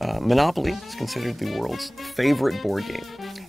Uh, Monopoly is considered the world's favorite board game.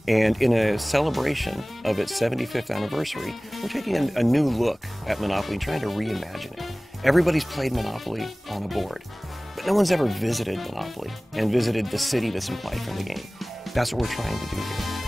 And in a celebration of its 75th anniversary, we're taking a, a new look at Monopoly and trying to reimagine it. Everybody's played Monopoly on a board, but no one's ever visited Monopoly and visited the city that's implied from the game. That's what we're trying to do here.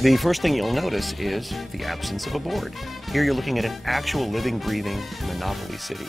The first thing you'll notice is the absence of a board. Here you're looking at an actual living, breathing Monopoly city.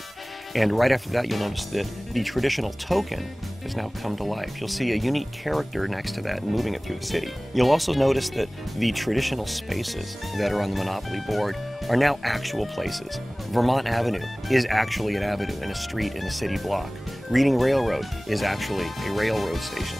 And right after that, you'll notice that the traditional token has now come to life. You'll see a unique character next to that moving it through the city. You'll also notice that the traditional spaces that are on the Monopoly board are now actual places. Vermont Avenue is actually an avenue and a street in a city block. Reading Railroad is actually a railroad station.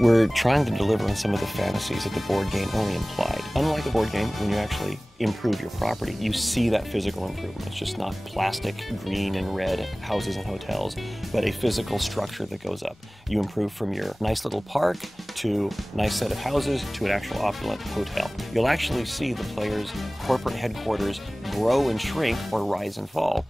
We're trying to deliver on some of the fantasies that the board game only implied. Unlike a board game, when you actually improve your property, you see that physical improvement. It's just not plastic, green, and red houses and hotels, but a physical structure that goes up. You improve from your nice little park to nice set of houses to an actual opulent hotel. You'll actually see the players' corporate headquarters grow and shrink or rise and fall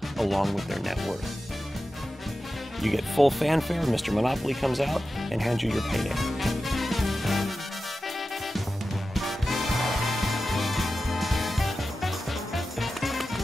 along with their net worth. You get full fanfare, Mr. Monopoly comes out and hands you your payday.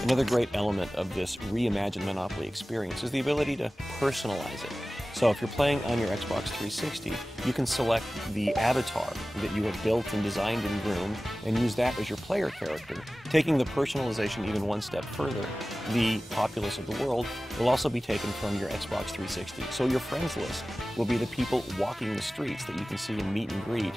Another great element of this reimagined Monopoly experience is the ability to personalize it. So if you're playing on your Xbox 360, you can select the avatar that you have built and designed and groomed and use that as your player character. Taking the personalization even one step further, the populace of the world will also be taken from your Xbox 360. So your friends list will be the people walking the streets that you can see and meet and greet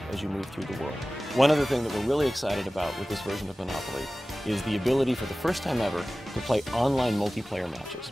as you move through the world. One other thing that we're really excited about with this version of Monopoly is the ability for the first time ever to play online multiplayer matches.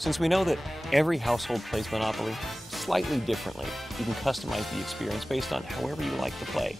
Since we know that every household plays Monopoly slightly differently, you can customize the experience based on however you like to play.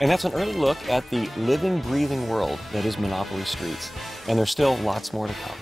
And that's an early look at the living, breathing world that is Monopoly Streets. And there's still lots more to come.